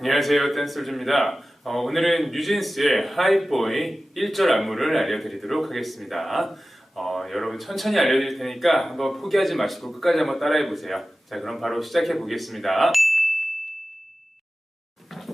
안녕하세요 댄솔즈입니다. 어, 오늘은 뉴진스의 하이보이 1절 안무를 알려드리도록 하겠습니다. 어, 여러분 천천히 알려드릴 테니까 한번 포기하지 마시고 끝까지 한번 따라해보세요. 자 그럼 바로 시작해 보겠습니다.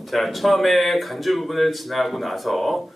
자 처음에 간주 부분을 지나고 나서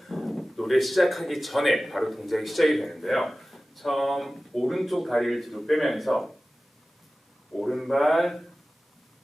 노래 시작하기 전에 바로 동작이 시작이 되는데요. 처음 오른쪽 다리를 뒤로 빼면서 오른발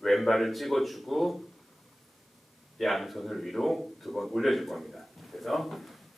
왼발을 찍어주고 양손을 위로 두 번 올려줄 겁니다. 그래서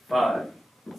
5, 6,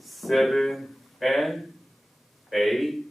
7, and 8,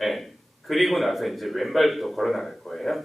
and 그리고 나서 이제 왼발부터 걸어 나갈 거예요.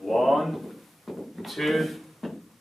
1, 2,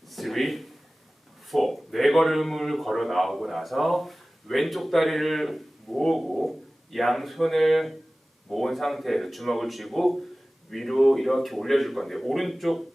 3, 4. 네 걸음을 걸어 나오고 나서 왼쪽 다리를 모으고 양손을 모은 상태에서 주먹을 쥐고 위로 이렇게 올려줄 건데 오른쪽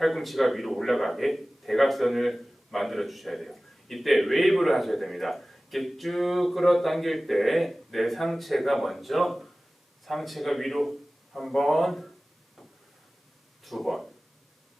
팔꿈치가 위로 올라가게 대각선을 만들어 주셔야 돼요. 이때 웨이브를 하셔야 됩니다. 이렇게 쭉 끌어당길 때 내 상체가 먼저 상체가 위로 한 번, 두 번,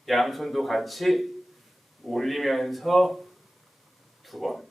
양손도 같이 올리면서 두 번,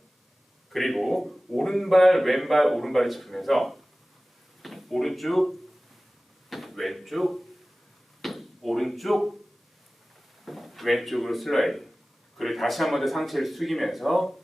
그리고 오른발, 왼발, 오른발을 짚으면서 오른쪽, 왼쪽, 오른쪽, 왼쪽으로 슬라이드. 그리고 다시 한 번 더 상체를 숙이면서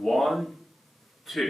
원, 투.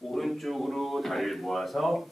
오른쪽으로 다리를 모아서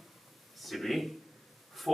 3, 4.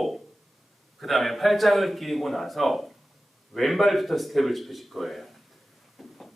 그 다음에 팔짱을 끼고 나서 왼발부터 스텝을 짚으실 거예요.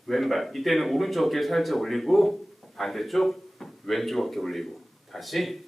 왼발. 이때는 오른쪽 어깨 살짝 올리고 반대쪽 왼쪽 어깨 올리고 다시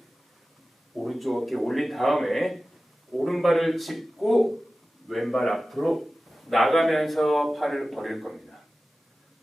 오른쪽 어깨 올린 다음에 오른발을 짚고 왼발 앞으로 나가면서 팔을 벌릴 겁니다.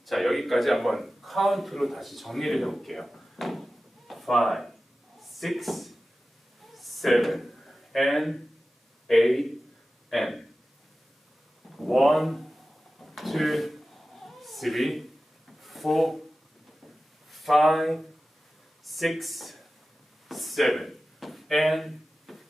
자, 여기까지 한번 카운트로 다시 정리를 해볼게요. 5, 6, 7, and 8, and 1, 2, 3, 4, 5, 6, 7, and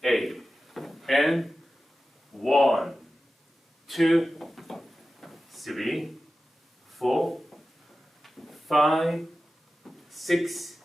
8, and 1, two, three, four, five, six,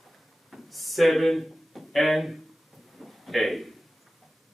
seven, and eight.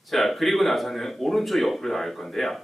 자, 그리고 나서는 오른쪽 옆으로 나갈 건데요.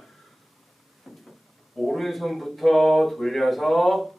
오른손부터 돌려서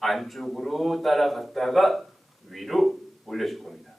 안쪽으로 따라갔다가 위로 올려줄 겁니다.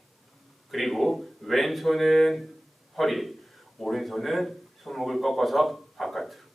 그리고 왼손은 허리, 오른손은 손목을 꺾어서 바깥으로.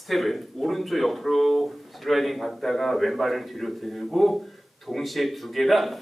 스텝은 오른쪽 옆으로 슬라이딩 갔다가 왼발을 뒤로 들고 동시에 두 개다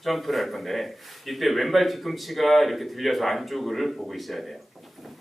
점프를 할 건데 이때 왼발 뒤꿈치가 이렇게 들려서 안쪽을 보고 있어야 돼요.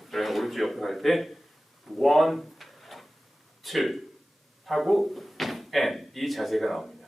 그러면 오른쪽 옆으로 갈때 one, two 하고 and 이 자세가 나옵니다.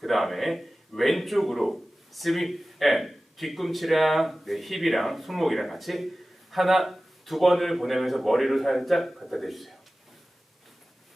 그 다음에 왼쪽으로 three and 뒤꿈치랑 네, 힙이랑 손목이랑 같이 하나 두 번을 보내면서 머리를 살짝 갖다 대주세요.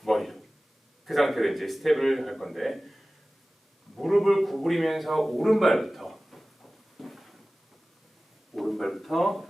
머리로. 그 상태로 이제 스텝을 할 건데 무릎을 구부리면서 오른발부터 오른발부터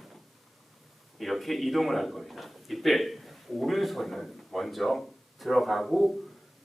이렇게 이동을 할 겁니다. 이때 오른손은 먼저 들어가고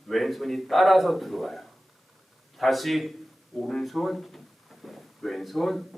왼손이 따라서 들어와요. 다시 오른손, 왼손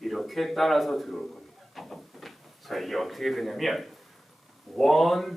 이렇게 따라서 들어올 겁니다. 자, 이게 어떻게 되냐면 원,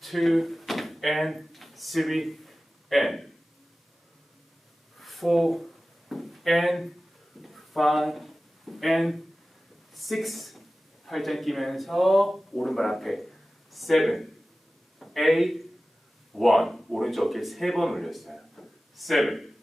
two, and three, and four, and five, and six. 팔짱 끼면서 오른발 앞에 seven, eight, one. 오른쪽 어깨 세 번 올렸어요. seven,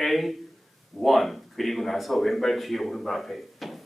eight, one. 그리고 나서 왼발 뒤에 오른발 앞에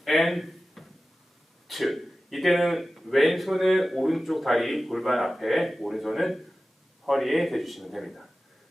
and two. 이때는 왼손을 오른쪽 다리 골반 앞에 오른손은 허리에 대주시면 됩니다.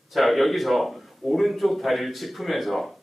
자 여기서 오른쪽 다리를 짚으면서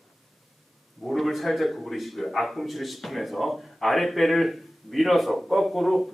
무릎을 살짝 구부리시고요. 앞꿈치를 짚으면서 아랫배를 밀어서 거꾸로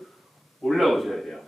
올라오셔야 돼요.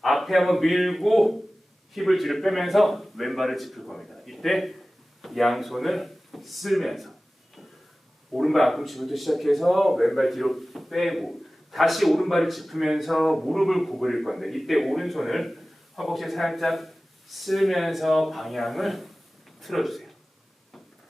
앞에 한번 밀고 힙을 뒤로 빼면서 왼발을 짚을 겁니다. 이때 양손을 쓸면서 오른발 앞꿈치부터 시작해서 왼발 뒤로 빼고 다시 오른발을 짚으면서 무릎을 구부릴 건데 이때 오른손을 허벅지에 살짝 쓸면서 방향을 틀어주세요.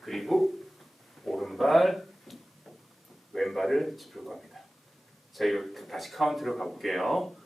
그리고 오른발, 왼발을 짚을 겁니다. 자, 이거 다시 카운트로 가볼게요.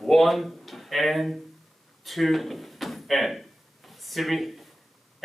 One and two and three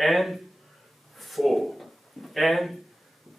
and four and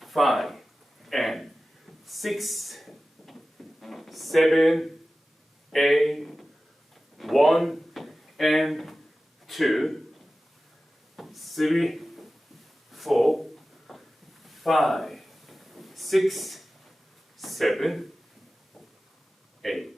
five and six, seven, eight, one and two, three, four, five, six, seven, eight.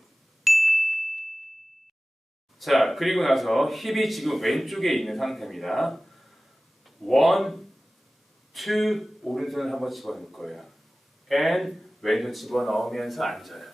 자, 그리고 나서 힙이 지금 왼쪽에 있는 상태입니다. one, two, 오른손을 한번 집어넣을 거예요. and 왼손 집어넣으면서 앉아요.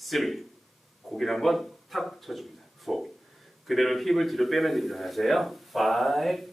Three, 고기를 한번 탁 쳐줍니다. four, 그대로 힙을 뒤로 빼면서 일어나세요. five,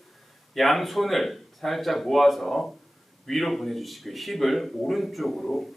양손을 살짝 모아서 위로 보내주시고 힙을 오른쪽으로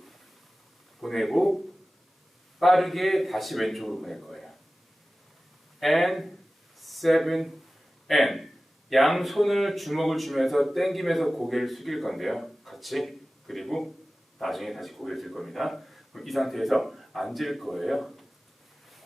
보내고 빠르게 다시 왼쪽으로 보낼 거예요. and seven and 양손을 주먹을 주면서 당기면서 고개를 숙일 건데요. 같이 그리고 나중에 다시 고개를 들 겁니다. 이 상태에서 앉을 거예요.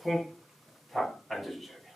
쿵탁 앉아주셔야 돼요.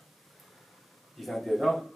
이 상태에서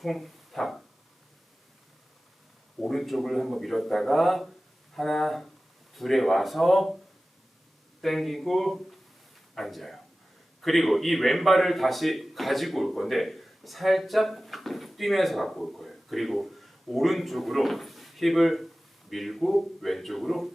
쿵탁 오른쪽을 한번 밀었다가 하나 둘에 와서 당기고 앉아요. 그리고 이 왼발을 다시 가지고 올 건데 살짝 뛰면서 갖고 올 거예요. 그리고 오른쪽으로 힙을 밀고 왼쪽으로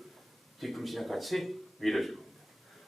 뒤꿈치랑 같이 밀어줄 겁니다.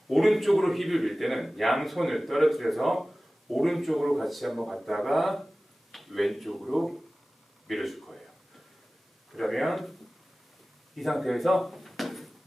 오른쪽으로 힙을 밀 때는 양손을 떨어뜨려서 오른쪽으로 같이 한번 갔다가 왼쪽으로 밀어줄 거예요. 그러면 이 상태에서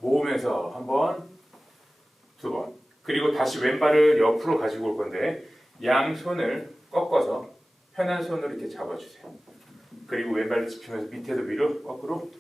모으면서 한 번, 두 번, 그리고 다시 왼발을 옆으로 가지고 올 건데 양손을 꺾어서 편한 손으로 이렇게 잡아주세요. 그리고 왼발을 짚으면서 밑에서 위로 거꾸로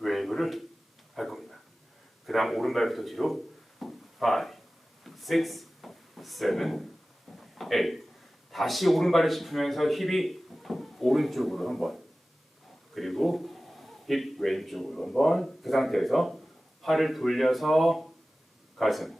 웨이브를 할 겁니다. 그 다음 오른발부터 뒤로 5, 6, 7, 8 다시 오른발을 짚으면서 힙이 오른쪽으로 한번. 그리고 힙 왼쪽으로 한번. 그 상태에서 팔을 돌려서 가슴.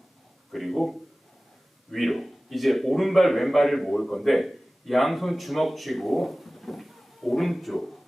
그리고 위로. 이제 오른발 왼발을 모을 건데 양손 주먹 쥐고 오른쪽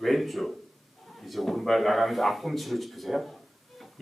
왼쪽 이제 오른발 나가면서 앞꿈치를 짚으세요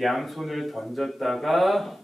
양손을 던졌다가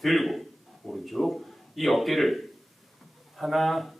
들고 오른쪽 이 어깨를 하나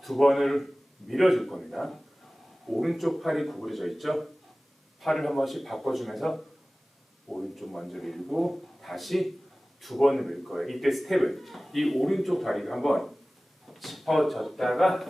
두 번을 밀어줄 겁니다 오른쪽 팔이 구부려져 있죠 팔을 한 번씩 바꿔주면서 오른쪽 먼저 밀고 다시 두 번을 밀 거예요. 이때 스텝은 이 오른쪽 다리가 한번 짚어졌다가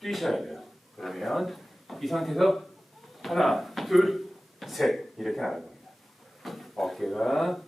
뛰셔야 돼요. 그러면 이 상태에서 하나, 둘, 셋 이렇게 나갈 겁니다. 어깨가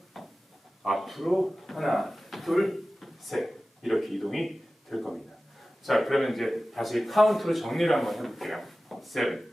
앞으로 하나, 둘, 셋 이렇게 이동이 될 겁니다. 자, 그러면 이제 다시 카운트로 정리를 한번 해볼게요. 7,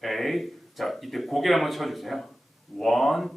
8, 자, 이때 고개를 한번 쳐주세요. 1,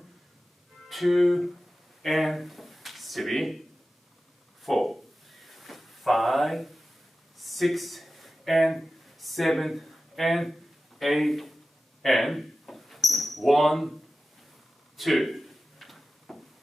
two, and three, four, five, six, and seven, and eight, and one, two,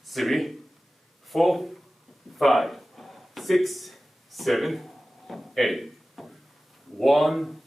three, four, five, six, seven, eight, one,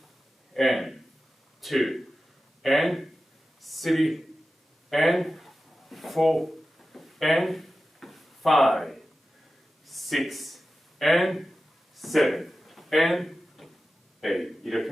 and two, and three, and four, and five, six, and seven, and eight. 이렇게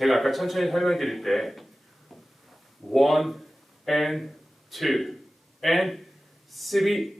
제가 아까 천천히 설명드릴 때 one, and two, and three,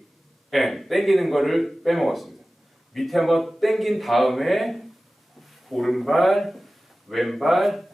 and 땡기는 거를 빼먹었습니다. 밑에 한번 땡긴 다음에 오른발, 왼발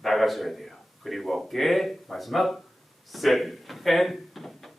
나가셔야 돼요. 그리고 어깨 마지막 seven, and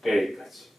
A까지.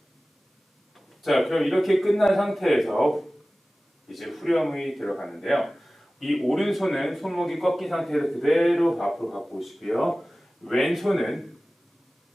자, 그럼 이렇게 끝난 상태에서 이제 후렴이 들어가는데요. 이 오른손은 손목이 꺾인 상태에서 그대로 앞으로 갖고 오시고요. 왼손은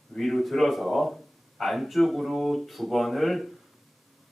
위로 들어서 안쪽으로 두 번을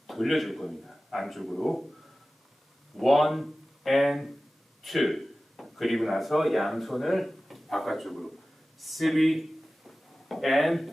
돌려줄 겁니다. 안쪽으로 one and two 그리고 나서 양손을 바깥쪽으로 three and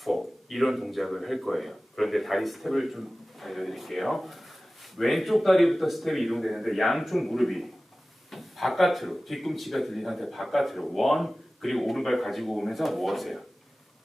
four 이런 동작을 할 거예요. 그런데 다리 스텝을 좀 알려드릴게요. 왼쪽 다리부터 스텝이 이동되는데 양쪽 무릎이 바깥으로 뒤꿈치가 들린 상태 바깥으로 one 그리고 오른발 가지고 오면서 모으세요.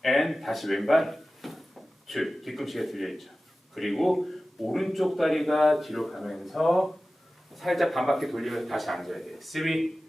and 다시 왼발 two 뒤꿈치가 들려 있죠. 그리고 오른쪽 다리가 뒤로 가면서 살짝 반바퀴 돌리면서 다시 앉아야 돼요. three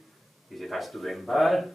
이제 다시 또 왼발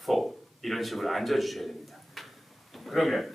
four 이런 식으로 앉아 주셔야 됩니다. 그러면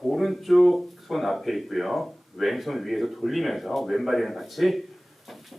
오른쪽 손 앞에 있고요. 왼손 위에서 돌리면서 왼발이랑 같이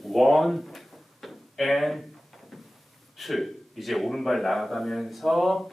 one and two 이제 오른발 나가면서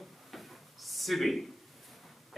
three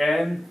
and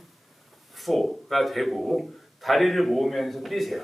four가 되고 다리를 모으면서 뛰세요.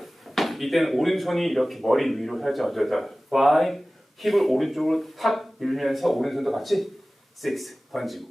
이때는 오른손이 이렇게 머리 위로 살짝 얹었다 five 힙을 오른쪽으로 탁 밀면서 오른손도 같이 six 던지고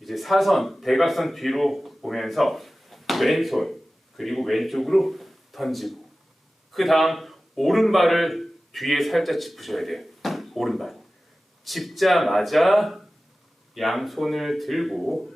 이제 사선 대각선 뒤로 보면서 왼손 그리고 왼쪽으로 던지고 그 다음 오른발을 뒤에 살짝 짚으셔야 돼요. 오른발 짚자마자 양손을 들고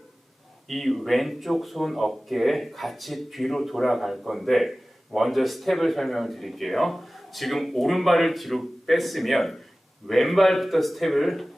이 왼쪽 손 어깨에 같이 뒤로 돌아갈 건데 먼저 스텝을 설명을 드릴게요. 지금 오른발을 뒤로 뺐으면 왼발부터 스텝을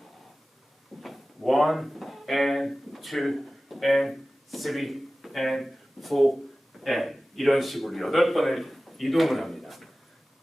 one and two and three and four and 이런 식으로 여덟 번을 이동을 합니다.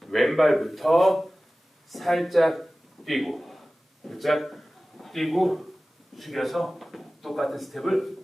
왼발부터 살짝 뛰고 살짝 뛰고 숙여서 똑같은 스텝을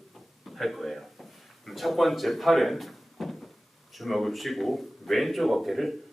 할 거예요. 첫 번째 팔은 주먹을 쥐고 왼쪽 어깨를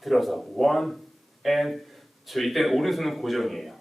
들어서 one and two 이때는 오른손은 고정이에요.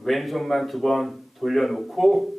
왼손만 두 번 돌려놓고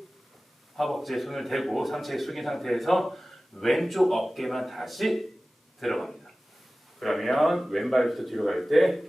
허벅지에 손을 대고 상체 숙인 상태에서 왼쪽 어깨만 다시 들어갑니다. 그러면 왼발부터 뒤로 갈 때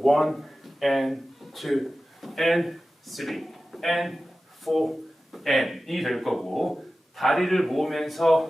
one and two and three and four and 이될 거고 다리를 모으면서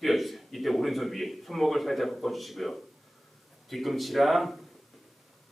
뛰어주세요. 이때 오른손 위에 손목을 살짝 꺾어주시고요. 뒤꿈치랑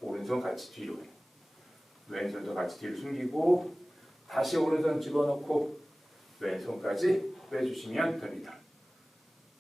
오른손 같이 뒤로 왼손도 같이 뒤로 숨기고 다시 오른손 집어넣고 왼손까지 빼주시면 됩니다.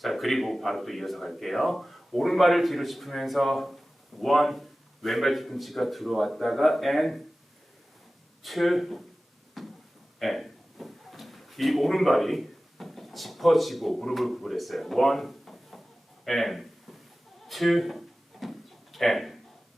자 그리고 바로 또 이어서 갈게요. 오른발을 뒤로 짚으면서 one 왼발 뒤꿈치가 들어왔다가 and two and 이 오른발이 짚어지고 무릎을 구부렸어요. one and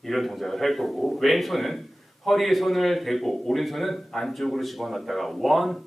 이런 동작을 할 거고 왼손은 허리에 손을 대고 오른손은 안쪽으로 집어넣었다가 one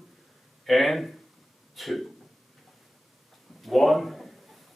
and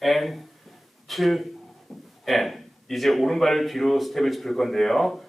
and and 이제 오른발을 뒤로 스텝을 짚을 건데요.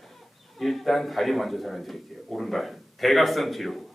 일단 다리 먼저 설명드릴게요. 오른발. 대각선 뒤로.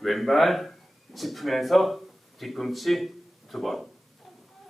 왼발 짚으면서 뒤꿈치 두 번.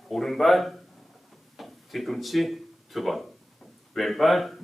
오른발 뒤꿈치 두 번. 왼발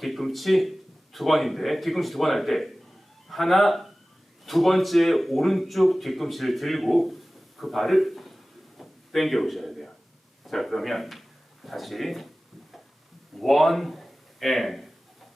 뒤꿈치 두 번인데 뒤꿈치 두 번 할 때 하나 두 번째 오른쪽 뒤꿈치를 들고 그 발을 당겨 오셔야 돼요. 자 그러면 다시 one and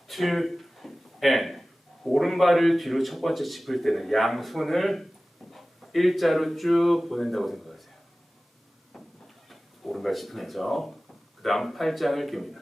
two and 오른발을 뒤로 첫 번째 짚을 때는 양손을 일자로 쭉 보낸다고 생각하세요. 오른발 짚으면서 그 다음 팔짱을 낍니다.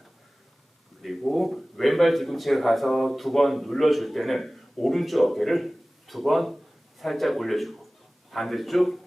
그리고 왼발 뒤꿈치가 가서 두 번 눌러줄 때는 오른쪽 어깨를 두 번 살짝 올려주고 반대쪽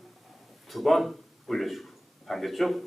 두 번 올려주고 반대쪽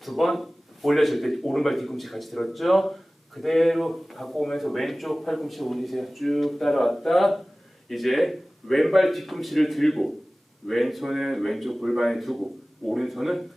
두 번 올려줄 때 오른발 뒤꿈치 같이 들었죠? 그대로 갖고 오면서 왼쪽 팔꿈치 올리세요. 쭉 따라왔다. 이제 왼발 뒤꿈치를 들고 왼손은 왼쪽 골반에 두고 오른손은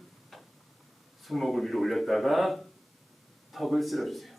손목을 위로 올렸다가 턱을 쓸어주세요.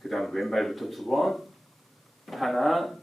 그 다음 왼발부터 두 번 하나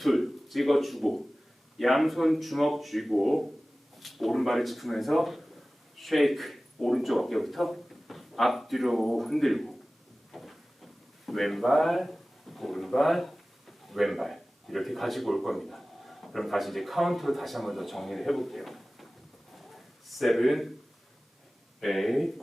둘 찍어주고 양손 주먹 쥐고 오른발을 짚으면서 쉐이크 오른쪽 어깨부터 앞뒤로 흔들고 왼발 오른발 왼발 이렇게 가지고 올 겁니다. 그럼 다시 이제 카운트로 다시 한번 더 정리를 해볼게요. seven, eight,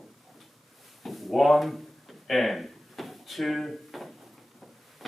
one, and two,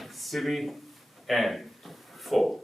three, and four,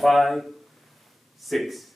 five, six,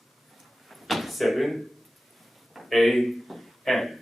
7 a, n,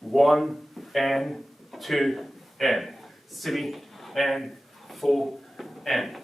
1 n, 2 n, 3 n, 4 n,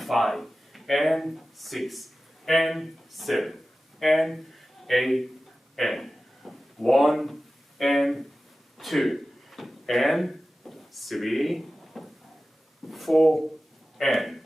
5 n, 6 n, 7 and 8 and 1 n, 2 n, 3 4 n,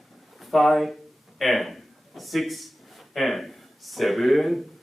5 n, 6 n, 7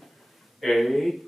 eight,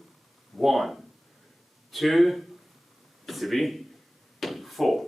one, two, three, four,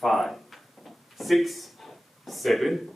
five, six, seven,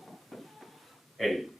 eight.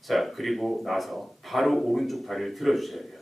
자, 그리고 나서 바로 오른쪽 다리를 들어주셔야 돼요.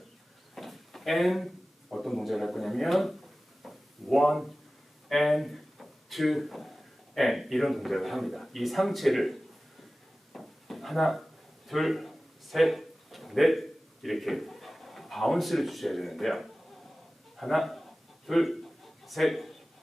and 어떤 동작을 할 거냐면 one and two and 이런 동작을 합니다. 이 상체를 하나, 둘, 셋, 넷 이렇게 바운스를 주셔야 되는데요. 하나, 둘, 셋,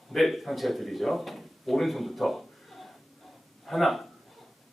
넷 상체가 들리죠? 오른손부터 하나,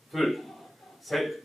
둘, 셋,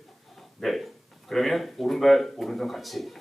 넷. 그러면 오른발, 오른손 같이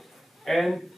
and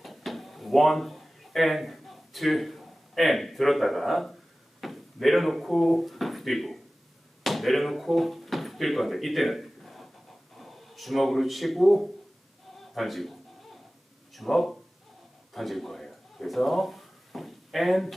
one and two and 들었다가 내려놓고 뛰고 내려놓고 뛸 건데 이때는 주먹으로 치고 던지고 주먹 던질 거예요. 그래서 and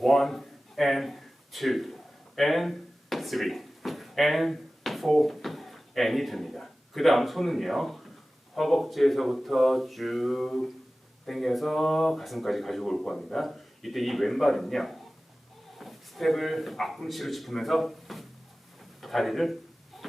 one and two and three and four and이 됩니다. 그 다음 손은요 허벅지에서부터 쭉 당겨서 가슴까지 가지고 올 겁니다. 이때 이 왼발은요 스텝을 앞꿈치로 짚으면서 다리를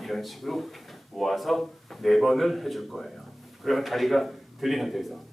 이런 식으로 모아서 네 번을 해줄 거예요. 그러면 다리가 들린 상태에서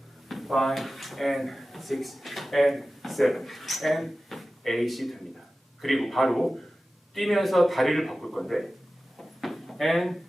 5 and 6 and 7 and 8이 됩니다. 그리고 바로 뛰면서 다리를 바꿀 건데 and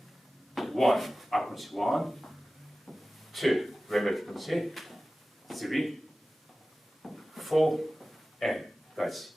1 앞꿈치 1 2 왼발 뒤꿈치 3 4 and 까지.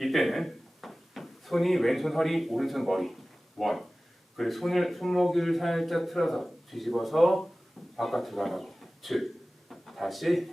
이때는 손이 왼손 허리 오른손 머리 1 그리고 손을 손목을 살짝 틀어서 뒤집어서 바깥으로 나가고 2 다시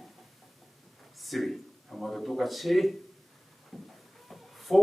3 한번더 똑같이 4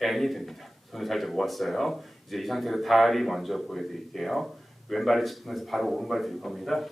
N이 됩니다. 손을 살짝 모았어요. 이제 이 상태에서 다리 먼저 보여드릴게요. 왼발을 짚으면서 바로 오른발 들 겁니다.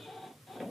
1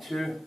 2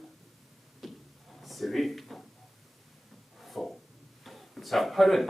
3 4 자, 팔은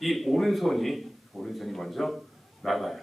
이 오른손이 오른손이 먼저 나가요.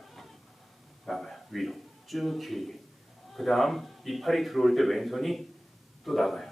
나가요. 위로 쭉 길게. 그 다음 이 팔이 들어올 때 왼손이 또 나가요.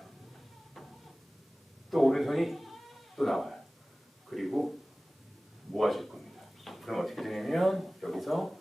또 오른손이 또 나와요. 그리고 모아줄 겁니다. 그럼 어떻게 되냐면 여기서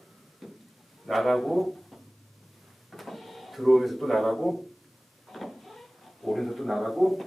나가고 들어오면서 또 나가고 오른손 또 나가고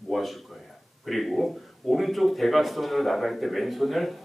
모아줄 거예요. 그리고 오른쪽 대각선으로 나갈 때 왼손을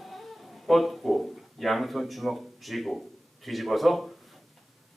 뻗고 양손 주먹 쥐고 뒤집어서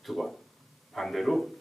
두 번. 반대로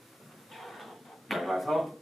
나가서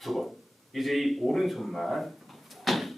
두 번. 이제 이 오른손만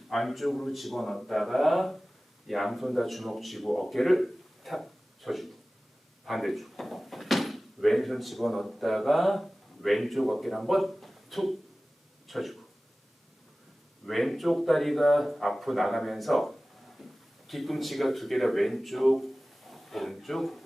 안쪽으로 집어넣었다가 양손 다 주먹 쥐고 어깨를 탁 쳐주고 반대쪽 왼손 집어넣었다가 왼쪽 어깨를 한번 툭 쳐주고 왼쪽 다리가 앞으로 나가면서 뒤꿈치가 두 개 다 왼쪽 오른쪽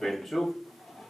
왼쪽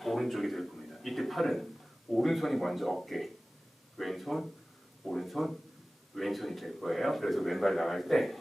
오른쪽이 될 겁니다. 이때 팔은 오른손이 먼저 어깨 왼손 오른손 왼손이 될 거예요. 그래서 왼발 나갈 때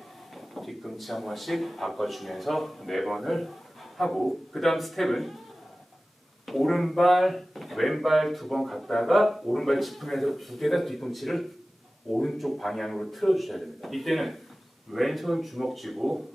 뒤꿈치 한 번씩 바꿔주면서 네 번을 하고 그 다음 스텝은 오른발 왼발 두 번 갔다가 오른발 짚으면서 두 개 다 뒤꿈치를 오른쪽 방향으로 틀어주셔야 됩니다. 이때는 왼손 주먹 쥐고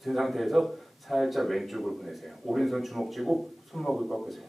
든 상태에서 살짝 왼쪽으로 보내세요. 오른손 주먹 쥐고 손목을 꺾으세요.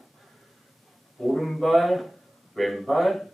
오른발 왼발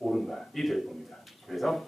오른발이 될 겁니다. 그래서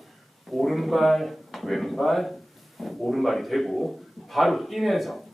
오른발 왼발 오른발이 되고 바로 뛰면서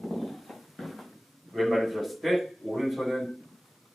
왼발을 들었을 때 오른손은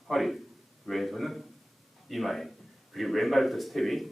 허리, 왼손은 이마에. 그리고 왼발부터 스텝이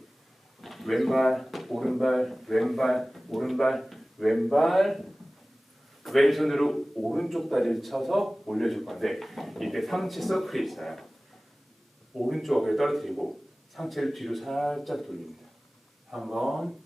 왼발, 오른발, 왼발, 오른발, 왼발, 왼손으로 오른쪽 다리를 쳐서 올려줄 건데 이때 상체 서클이 있어요. 오른쪽 어깨를 떨어뜨리고 상체를 뒤로 살짝 돌립니다. 한 번,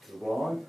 두 번,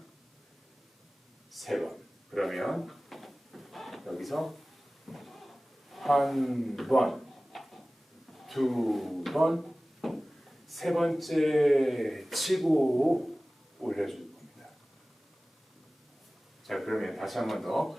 세 번. 그러면 여기서 한 번, 두 번, 세 번째 치고 올려줄 겁니다. 자, 그러면 다시 한 번 더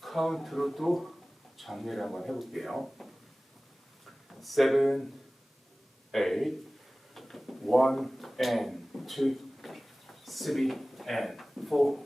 카운트로 또 정리를 한번 해볼게요. Seven, eight, one and two, three and four,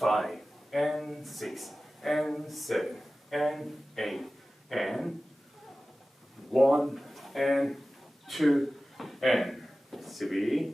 five and six and seven and eight and one and two and three,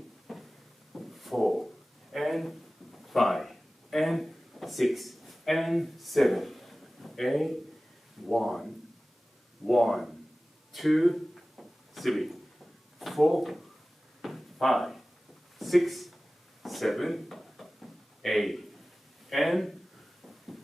four and five and six and seven, eight, one, one, two, three, four, five, six, seven, eight, and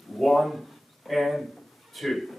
one and two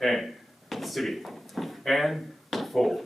and three and four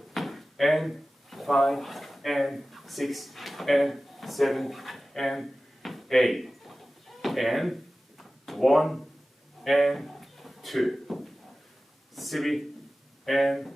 and five and six and seven and eight and one and two three and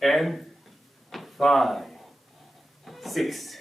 and five six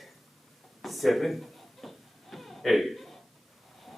seven eight.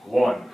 One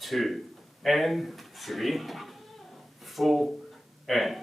two and three. Four and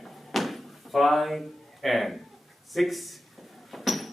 five and six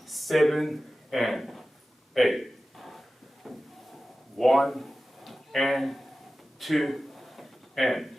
seven and eight. One and two and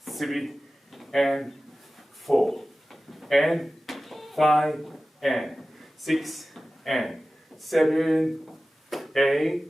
three and four and five and six and seven eight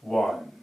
one